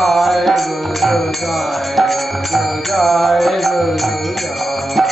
जय गुरु जय गुरु जय गुरु जय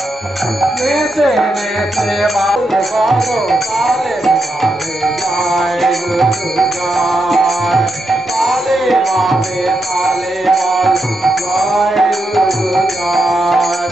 तेरे से बाबू बाबू काले बाबे जय गुरु जय काले बाबे काले बाबू जय गुरु जय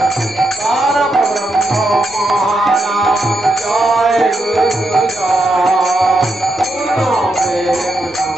परम ब्रह्म महानाम जय गुरु जय पूर्ण प्रेम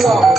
Love.